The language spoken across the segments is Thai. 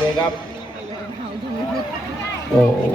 เลยครับ โอ้ย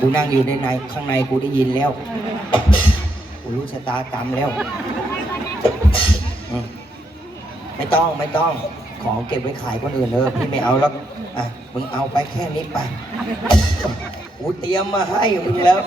กูนั่งอยู่ในในข้างในกูได้ยินแล้ว กูรู้ชะตากรรมแล้วอืมไม่ต้องไม่ต้อง ของเก็บไว้ขายคนอื่นเออพี่ไม่เอาแล้วอะมึงเอาไปแค่นี้ไปกูเตรียมมาให้มึงแล้ว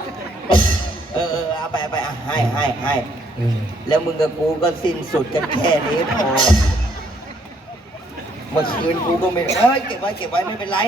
เออเออเอาไปเอาไปอะให้ให้ให้เออแล้วมึงกับกูก็สิ้นสุดกันแค่นี้พอ เมื่อคืนกูก็ไม่เอ้ยเก็บไว้เก็บไว้ไม่เป็นไร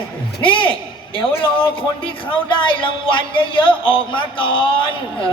นี่ เดี๋ยวรอคนที่เขาได้รางวัลเยอะๆออกมาก่อน เออ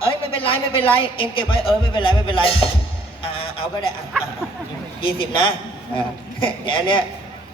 เอ้ยไม่เป็นไรไม่เป็นไร เองเก็บไว้เออไม่เป็นไรไม่เป็นไรอ่าเอาก็ได้อะยี่สิบนะอ่าแค่เนี้ย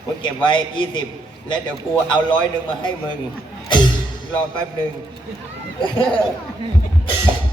กูเก็บไว้ยี่สิบแล้วเดี๋ยวกูเอาร้อยหนึ่งมาให้มึง รอแป๊บหนึ่ง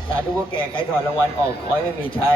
สาธุว่าแก่ใครถอดรางวัลออกคอยไม่มีใช้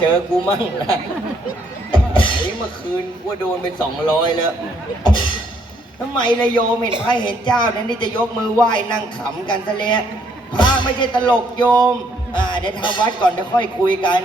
เจอกูมั่งนะนี่เมื่อคืนกูโดนไปสองร้อยแล้วทำไมละโยมเห็นพระเห็นเจ้าเนี่ยนี่จะยกมือไหว้นั่งขำกันซะแล้วพระไม่ใช่ตลกโยม อ่าเดี๋ยวทำวัดก่อนเดี๋ยวค่อยคุยกัน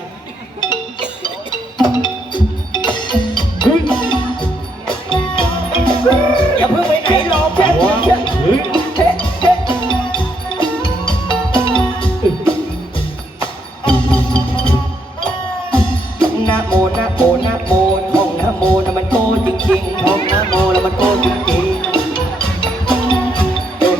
อย่าเพิ่งไป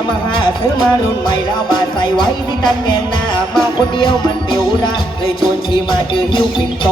ามาหาซื้อมารุ่นใหม่แล้วมาใส่ไว้ที่ตันแกงหน้า มาคนเดียวมันเปียวนะเลยชวนชีมาเจอหิ้วปิ่นโต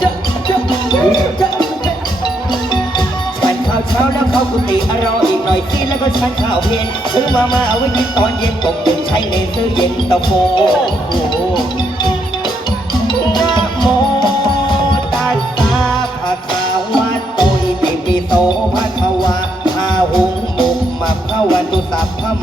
ฉันข้าวเช้าแล้วเข้ากุฏิรออีกหน่อยสิแล้วก็ฉันข้าวเพลนซื้อมามาเอาไว้กินตอนเย็นตกดึกใช้ในซื้อเย็นตะโฟ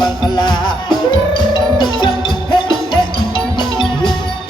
สัพพะมังคลา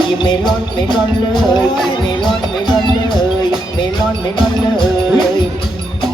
อีเมลอนเมลอนเลยอีเมลอนเมลอนเลยเมลอนเมลอนเลย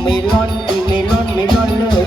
เมลอนอีเมลอนเมลอนเลย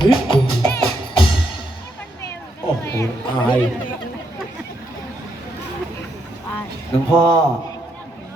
เฮ้ยโอ้โหอายหลวงพ่อ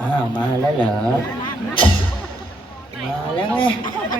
อ้าวมาแล้วเหรอ มาแล้วไง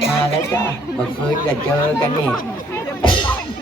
มาแล้วจ้าเมื่อคืนก็เจอกันนี่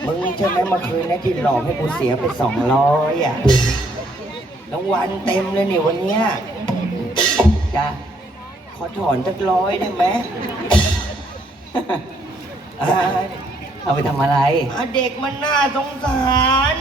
มึงใช่ไหมเมื่อคืนนะที่หลอกให้กูเสียไปสองร้อยอะรางวัลเต็มเลยนี่วันเนี้ยจ้าขอถอนสักร้อยได้ไหม เอาไปทำอะไร อะเด็กมันน่าสงสาร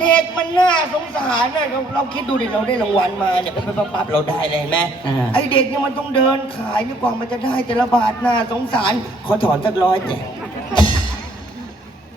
เด็กมันน่าสงสารนะเราเราคิดดูดิเราได้รางวัลมาเนี่ยไปไปปั๊บเราได้เลยเห็นไหมอ่า ไอเด็กเนี่ยมันต้องเดินขายดีกว่ามันจะได้แต่ละบาทน่าสงสาร ขอถอนสักร้อยแจก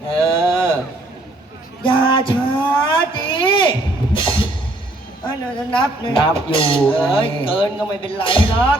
เอออย่าช้าจีเอ้ยเดี๋ยวนับหนึ่งนับอยู่เอ้ยไงเกินก็ไม่เป็นไรหรอก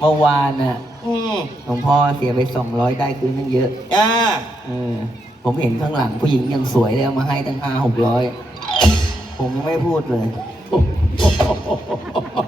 เมื่อวานน่ะอืมหลวงพ่อเสียไปสองร้อยได้คืนตั้งเยอะ อ่า เออ ผมเห็นข้างหลังผู้หญิงยังสวยเลยเอามาให้ตั้งห้าหกร้อยผมยังไม่พูดเลย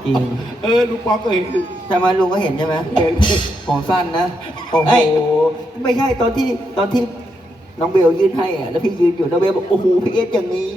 จริง เออลูกป๊อกก็เห็นใช่ไหมลุงก็เห็นใช่ไหมเห็นผมสั้นนะโอ้โหไม่ใช่ตอนที่ตอนที่น้องเบลยื่นให้อะแล้วพี่ยืนอยู่น้องเบลบอกโอ้โหพี่เอสอย่างนี้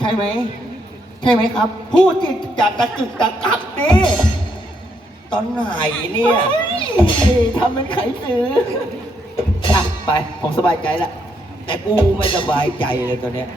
ใช่ไหมใช่ไหมครับ พูดที่จัดตะกึกตะกักดิตอนไหนเนี่ยเฮ้ยทำเป็นขายซื้ออะ ไป ผมสบายใจละแต่กูไม่สบายใจเลยตอนเนี้ย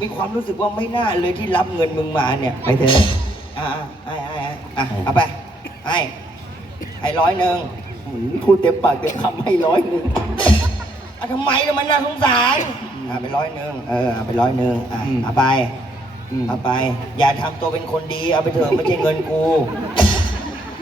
มีความรู้สึกว่าไม่น่าเลยที่รับเงินมึงมาเนี่ย ไปเถอะอ่าไอ้ไอ้ไอ้อะเอาไปไอ้ไอ้ร้อยหนึ่งหืมพูดเต็มปากเต็มคำให้ร้อยหนึ่งอะทำไมล่ะมันน่าสงสารอะไปร้อยหนึ่งเออเอาไปร้อยหนึ่งอะอืมเอาไปอืมเอาไป อย่าทำตัวเป็นคนดี เอาไปเถอะไม่ใช่เงินกู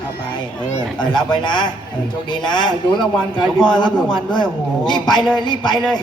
เอาไป เออเออรับไปนะเออโชคดีนะดูรางวัลใครหลวงพ่อรับรางวัลด้วยโอ้โหรีบไปเลย รีบไปเลย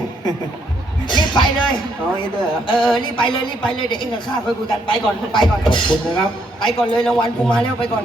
รีบไปเลย อ๋อเอ็นด้วยเหรอเออรีบไปเลยรีบไปเลยเดี๋ยวเองกับข้าค่อยคุยกันไปก่อนไปก่อนขอบคุณนะครับไปก่อนเลยรางวัลกูมาแล้วไปก่อน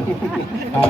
เอ่อ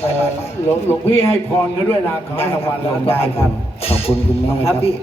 เอ่อหลวงหลวงพี่ให้พรเขาด้วยนะขอให้รางวัลแล้วได้ครับ ขอบคุณคุณแม่ครับพี่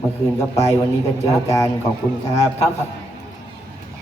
เมื่อคืนก็ไปวันนี้ก็เจอกันขอบคุณครับ ครับครับ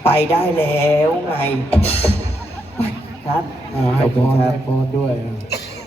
ไปได้แล้วไง ครับอ่าให้พรให้พรด้วย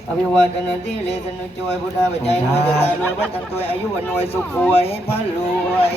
อภิวาทนาที่เลสนุจวยพุทธาปัจจัยรวยจะตายรวยวัฒนตัวอายุวันรวยสุขรวยให้พันรวย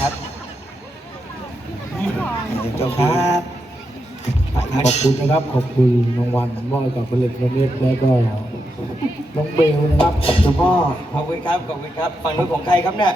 ครับเจ้าครับขอบคุณนะครับ ขอบคุณน้องวันมอบให้กับผลิตน้องเอ็ดแล้วก็น้องเบลนะครับหลวงพ่อขอบคุณครับขอบคุณครับฝั่งนู้นของใครครับเนี่ย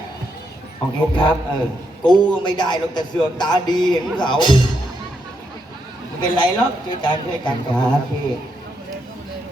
ของเอ็ดครับ เออ กูก็ไม่ได้หรอกแต่เสือกตาดีเห็นเขาไม่ เป็นไรหรอกช่วยกันช่วยกันขอบคุณครับพี่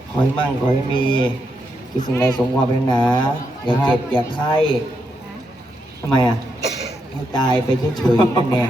ขอให้มั่งขอให้มีคิดสิ่งใดสมความปรารถนาอย่าเจ็บอย่าไข้ทำไมอะให้ตายไปเฉยๆนั่นแน่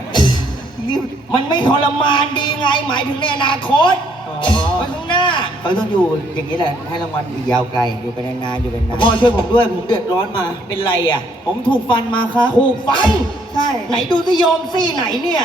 มันไม่ทรมานดีไง หมายถึงในอนาคตอ๋อไปข้างหน้าเขาต้องอยู่อย่างนี้แหละให้รางวัลอีกยาวไกลอยู่ไปนานๆอยู่ไปหลวงนานพ่อช่วยผมด้วยผมเดือดร้อนมาๆเป็นไรอะ ผมถูกฟันมาครับถูกฟันใช่ไหนดูสิโยมซี่ไหนเนี่ย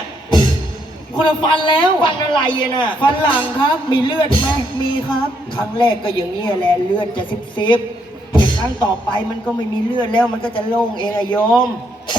คนละฟันแล้ว ฟันอะไรอะน่ะฟันหลังครับ มีเลือดไหมมีครับ ครั้งแรกก็อย่างนี้แหละเลือดจะซิบซิบๆแต่ครั้งต่อไปมันก็ไม่มีเลือดแล้วมันก็จะโล่งเองอะโยม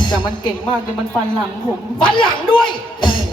แต่มันเก่งมากจนมันฟันหลังผม ฟันหลังด้วย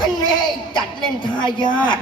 อันนี้จัดเล่นทายาท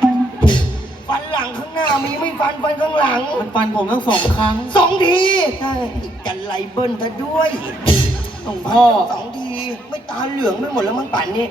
ฟันหลังข้างหน้ามีไม่ฟันฟันข้างหลังมันฟันผมทั้งสองครั้ง สองทีใช่อีกจันไรเบิ้ลซะด้วยหลวงพ่อสองทีไม่ตาเหลืองไม่หมดแล้วมั้งป่านนี้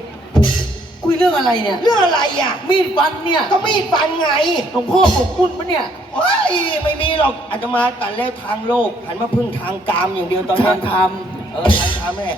คุยเรื่องอะไรเนี่ย เรื่องอะไรอะ มีดฟันเนี่ยก็มีดฟันไงหลวงพ่อผมพูดปะเนี่ยโอ้ยไม่มีหรอกอาจจะมาตัดแล้วทางโลกหันมาพึ่งทางกามอย่างเดียวตอนนี้ทางธรรมเออทางธรรมแม่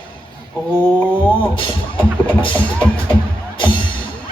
โอ้โห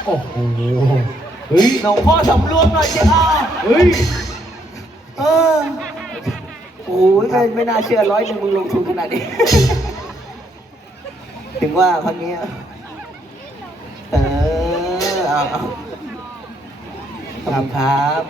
โอ้โหเฮ้ยหลวงพ่อสำรวมหน่อยสิอะเฮ้ยเออโอ้ยไม่ไม่น่าเชื่อร้อยหนึ่งมึงลงทุนขนาดนี้ ถึงว่าคนนี้ เออเอาเอาขอบคุณครับ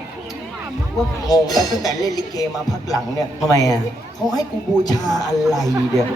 ว่างงแล้วตั้งแต่เล่นลิเกมาพักหลังเนี่ยทำไมอะเขาให้กูบูชาอะไรเดี๋ยว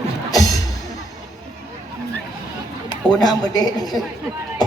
โอ้น้ำประเด็น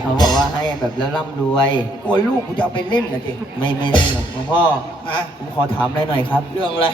เขาบอกว่าให้แบบแล้วร่ำรวย กลัวลูกกูจะเอาไปเล่นนะทีไม่ไม่ได้หรอกหลวงพ่อฮะผมขอถามอะไรหน่อยครับ เรื่องอะไร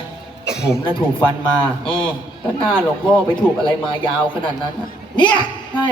ผมน่ะถูกฟันมา อืมแล้วหน้าหลวงพ่อไปถูกอะไรมายาวขนาดนั้นน่ะเนี่ย ใช่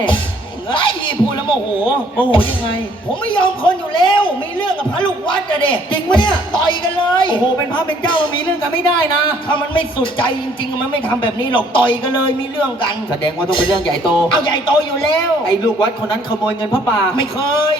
เฮ้ยพูดแล้วโมโหโอ้โหยังไง ผมไม่ยอมคนอยู่แล้ว มีเรื่องกับพระลูกวัดอะเด็กจริงปะเนี่ยต่อยกันเลย โอ้โห เป็นพระเป็นเจ้ามีเรื่องกันไม่ได้นะ ถ้ามันไม่สุดใจจริงๆ มันไม่ทำแบบนี้หรอกต่อยกันเลย มีเรื่องกัน แสดงว่าต้องเป็นเรื่องใหญ่โต เอาใหญ่โตอยู่แล้ว ไอ้ลูกวัดคนนั้นขโมยเงินพระป่าไม่เคย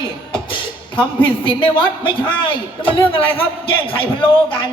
ทำผิดศีลในวัดไม่ใช่ แล้วมันเรื่องอะไรครับ แย่งไข่พะโล้กัน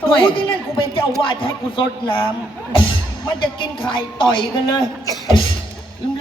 ทำไม กูที่นั่นกูเป็นเจ้าวาดให้กูซดน้ำมันจะกินไข่ต่อยกันเลย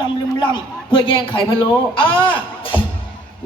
ลืมลำลืมลเพื่อแย่งไข่พะโล้ำเออ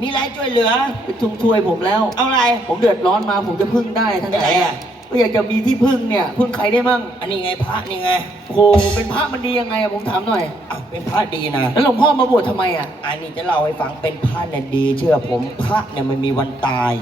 มีอะไรช่วยเหลือ ไปทุ่งช่วยผมแล้ว เอาอะไร ผมเดือดร้อนมาผมจะพึ่งได้ทั้งไหนเป็นไรอะอะ ก็อยากจะมีที่พึ่งเนี่ย พึ่งใครได้มั่งอันนี้ไงพระนี่ไงโอ้โหเป็นพระมันดียังไงอะผมถามหน่อย อะเป็นพระดีนะ แล้วหลวงพ่อมาบวชทำไมอะอันนี้จะเล่าให้ฟังเป็นพระเนี่ยดี เชื่อผมพระเนี่ยมันมีวันตาย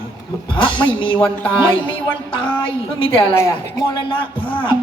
พระไม่มีวันตายไม่มีวันตาย ก็มีแต่อะไรอะมรณภาพ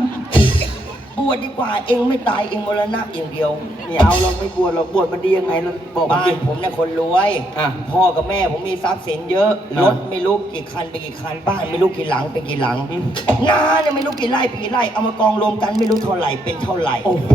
บวชดีกว่าเองไม่ตายเองมรณะอย่างเดียวไม่เอาเราไม่บวชเราบวชมันดียังไงเราบอกมาบ้าดินผมเนี่ยคนรวย อะ พ่อกับแม่ผมมีทรัพย์สินเยอะ อะรถไม่รู้กี่คันไปกี่คัน บ้านไม่รู้กี่หลังไปกี่หลังอืม นาเนี่ยไม่รู้กี่ไร่ไปกี่ไร่ เอามากองรวมกันไม่รู้เท่าไหร่เป็นเท่าไหร่ โอ้โห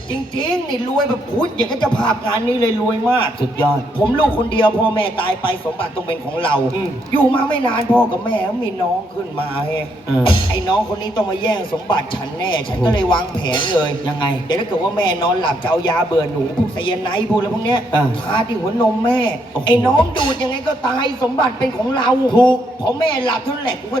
จริงๆนี่รวยแบบพุทธอย่างก็จะภาพงานนี้เลยรวยมาก สุดยอด ผมลูกคนเดียวพ่อแม่ตายไปสมบัติต้องเป็นของเรา อืม อยู่มาไม่นานพ่อกับแม่ก็มีน้องขึ้นมาเฮ้เออ ไอ้น้องคนนี้ต้องมาแย่งสมบัติฉันแน่ ฉันก็เลยวางแผนเลยยังไง เดี๋ยวถ้าเกิดว่าแม่นอนหลับจะเอายาเบื่อหนูพวกไซยาไนด์พวกอะไรพวกเนี้ยอ่าทาที่หัวนมแม่ โอ้โหไอ้น้องดูดยังไงก็ตายสมบัติเป็นของเราถูกพอแม่หลับเท่านั้นแหละกูก็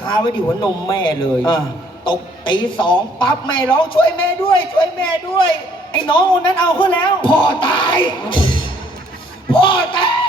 ทาไว้ที่หัวนมแม่เลยอ่า ตกตีสองปั๊บแม่ร้องช่วยแม่ด้วย ช่วยแม่ด้วย ไอ้น้องคนนั้นเอาเขาแล้ว พ่อตาย พ่อตาย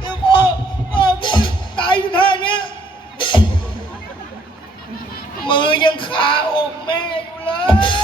เดี๋ยวพ่อพ่อพูดตายอยู่ท่า ยมือยังคาอกแม่อยู่เล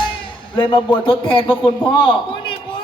ยเลยมาบวชทดแทนพระคุณพ่อพูดดิพ่อ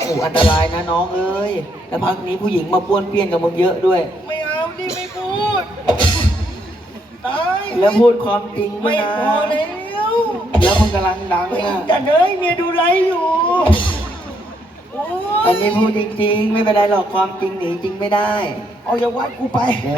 โอ้อันตรายนะน้องเอ้ยแล้วพักนี้ผู้หญิงมาป้วนเปี้ยนกับมึงเยอะด้วย ไม่เอาดิไม่พูดตายแล้วพูดความจริงด้วไม่ยนะพอแล้วแล้วมึงกำลังดังอะแต่เนยเมียดูไลฟ์อยู่โอ้อัยนนี้พูดจริงๆ ไม่เป็นไรหรอกความจริงหนีจริงไม่ได้ เอาจากวัดกูไป เอ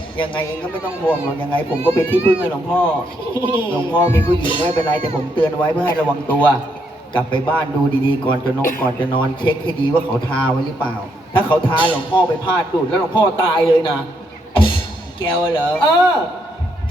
อ ยังไงเองก็ไม่ต้องห่วงหรอกยังไง ผมก็เป็นที่พึ่งให้หลวงพ่อ หลวงพ่อมีผู้หญิงไม่เป็นไรแต่ผมเตือนไว้เพื่อให้ระวังตัว กลับไปบ้านดูดีๆ ก่อนจะนอนก่อนจะนอนเช็คให้ดีว่าเขาทาไว้หรือเปล่า ถ้าเขาทาหลวงพ่อไปพลาดดูดแล้วหลวงพ่อตายเลยนะแก้วเหรอเออ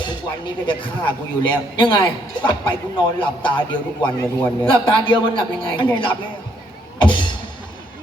ทุกวันนี้ก็จะฆ่ากูอยู่แล้ว ยังไงกลับไปกูนอนหลับตาเดียวทุกวันเลยทุกวันเนี่ยหลับตาเดียวมันหลับยังไงอันไหนหลับเนี่ย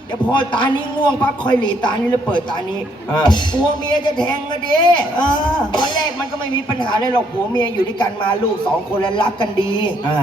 เดี๋ยวพอตานี้ง่วงปั๊บค่อยหลีตานี้แล้วเปิดตานี้อ่าผัวเมียจะแทงกันดิเออ ตอนแรกมันก็ไม่มีปัญหาเลยหรอกผัวเมียอยู่ด้วยกันมาลูกสองคนแล้วรักกันดี อ่า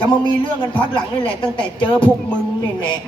จะมามีเรื่องกันพักหลังนี่แหละ ตั้งแต่เจอพวกมึงนี่แหละ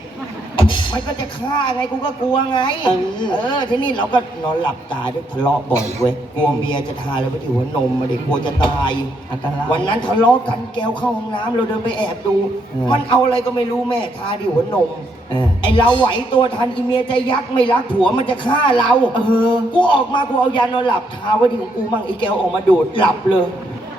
มันก็จะฆ่าไงกูก็กลัวไง เออ เออ ทีนี้เราก็นอนหลับตาด้วยทะเลาะบ่อยเว้ยกลัวเมียจะทาแล้วไปที่หัวนมมาเด็กกลัวจะตาย อันตราย วันนั้นทะเลาะกันแก้วเข้าห้องน้ำเราเดินไปแอบดู เออ มันเอาอะไรก็ไม่รู้แม่ทาที่หัวนม เออ ไอเราไหวตัวทันอีเมียใจยักษ์ไม่รักผัวมันจะฆ่าเราเออ กูออกมากูเอายานอนหลับทาไว้ที่ของกูมั่งไอแก้วออกมาดูดหลับเลย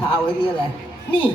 ทาไว้ที่อะไร นี่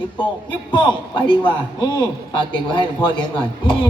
นิ้วโป้งนิ้วโป้งไปดีกว่าอืมฝากเด็กไว้ให้หลวงพ่อเลี้ยงหน่อยอืม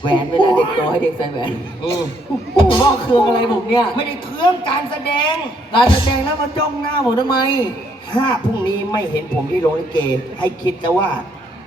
แหวนเวลาเด็กโตให้เด็กใส่แหวนอืมหลวงพ่อเครืองอะไรผมเนี่ยไม่ได้เครื่องการแสดงการแสดงแล้วมาจ้องหน้าผมทำไม ถ้าพรุ่งนี้ไม่เห็นผมที่โรงลิเก ให้คิดแต่ว่า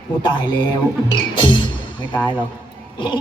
กูตายแล้ว ไม่ตายหรอก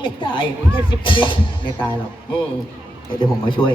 ไม่ตายแค่สิบนิดไม่ตายหรอกอืมเดี๋ยวผมมาช่วย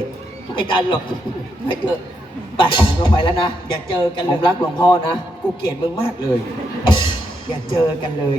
ไม่ตายหรอกไม่เถอะ ไปผมต้องไปแล้วนะ อย่าเจอกันผเลมยรักหลวงพ่อนะ กูเกลียดมึงมากเลย อย่าเจอกันเลย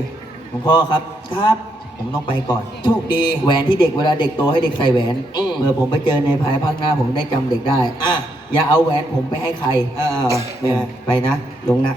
หลวงพ่อครับ ครับ ผมต้องไปก่อน โชคดี แหวนที่เด็กเวลาเด็กโตให้เด็กใส่แหวนอืม เมื่อผมไปเจอในภายภาคหน้าผมได้จำเด็กได้ อะ อย่าเอาแหวนผมไปให้ใครเออเนี่ยไปนะลงนะ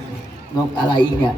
นกอะไรอีกเนี่ย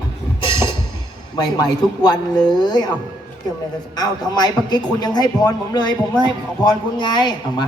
ใหม่ ๆ ทุกวันเลย เอา เจ้าแม่ก็อ้าวทำไมเมื่อกี้คุณยังให้พรผมเลย ผมให้ของพรคุณไงเอามา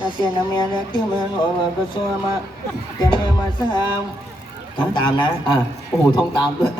นาเซียนาเมียนาเตี้ยมาโอ้ก็ซัวมาเจ้าแม่มาสามทำตามนะอะโอ้โหท่องตามด้วย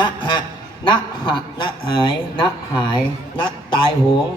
นะฮะนะหะนะหายนะหายนะตายโหง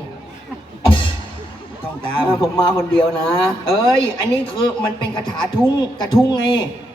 ต้องตามเออผมมาคนเดียวนะ เอ้ย อันนี้คือมันเป็นคาถาทุ่งกระทุ้งไง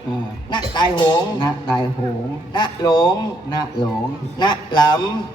อ่า นะตายโหงนะตายโหงนะหลงนะหลงนะหล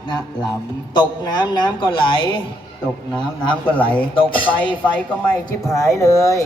นะหลำตกน้ำน้ำก็ไหลำตกน้ำน้ำก็ไหล ตกไฟไฟก็ไหม้ชิบหายเลย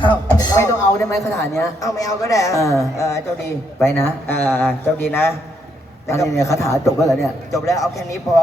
เอ้าไม่ต้องเอาได้ไหมขนาดเนี้ย เอาไม่เอาก็ได้อะเออ เออเจ้าดีไปนะเออเจ้าดีนะแล้วอันก็นี้เนี่ยคาถาจบแล้วเหรอเนี่ยจบแล้วเอาแค่นี้พอ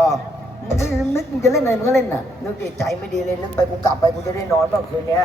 นึกนึกมึงจะเล่นอะไรมึงก็เล่นน่ะ นึกจิตใจไม่ดีเลยนึกไปกูกลับไปกูจะได้นอนเปล่าคืนเนี้ย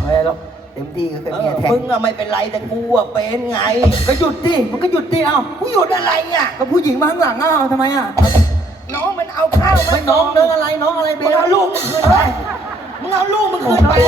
ไม่หรอก เต็มที่ก็เป็นเอเมีอยแทงมึงอะไม่เป็นไรแต่กูอะเป็นไง ก็หยุดดิมันก็หยุดดิเอ้ากูหยุดอะไรอะก็ผู้หญิงมาข้างหลังเอ้าทำไมอะน้องมันเอาข้าวมาไม่น้องเนื้ออะไรน้องอะไรมึงเอาลูกมึงคืนไปมึงเอาลูกมึงคืนไปแ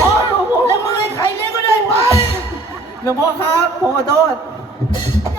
ล้วมึงให้ใครเลี้ยงก็ได้ไปหลวงพ่อครับผมขอโทษ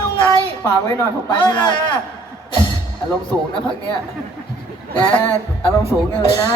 ยังไงฝากไว้หน่อยผมไปเอไม่ได้ออารมณ์สูงนะพักเนี้ยแต่อารมณ์สูงจังเลยนะ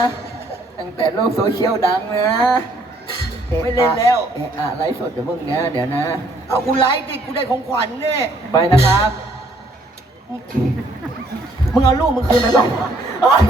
ตั้งแต่โลกโซเชียลดังเลยนะ ไม่เล่นแล้ว เอะอะไลฟ์สดเดี๋ยวมึงเนี้ยเดี๋ยวนะ เอากูไลฟ์ดิกูได้ของขวัญเนี่ยไปนะครับ มึงเอาลูกมึงคืนไปบ้างเอ้ย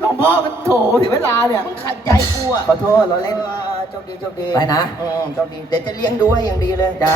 หลวงพ่อมันโถถึงเวลาเนี่ย มึงขัดใจกูอะขอโทษเราเล่นออโชคดีโชคดีไปนะ อืมโชคดีเดี๋ยวจะเลี้ยงดูให้อย่างดีเลยจ้า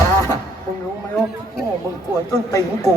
มึงรู้ไหมว่าโอ้มึงกวนต้นตีนกู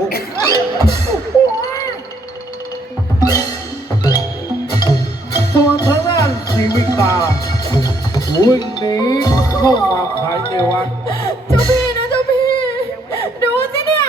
ส่วนทางด้านชีวิตา วิ่งหนีเข้ามาภายในวัดเจ้าพี่นะเจ้าพี่ ดูสิเนี่ย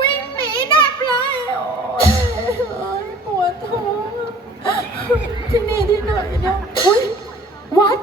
วิ่งหนีดับเลยโอ้ยโอ้ยปวดท้องที่นี่ที่ไหนเนี่ยอุ้ยวัด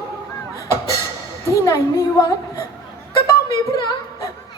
ที่ไหนมีวัด ก็ต้องมีพระ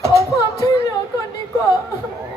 ขอความช่วยเหลือก่อนดีกว่า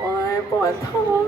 โอ้ยปวดท้อง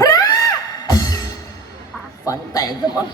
พระฝันแตกซะมั้ง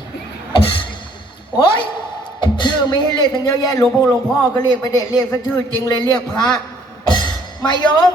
โอ้ย ชื่อไม่ให้เรียกทั้งเยอะแยะหลวงพ่อหลวงพ่อก็เรียกไปเด็ดเรียกซะชื่อจริงเลยเรียกพระ มายม